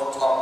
don't talk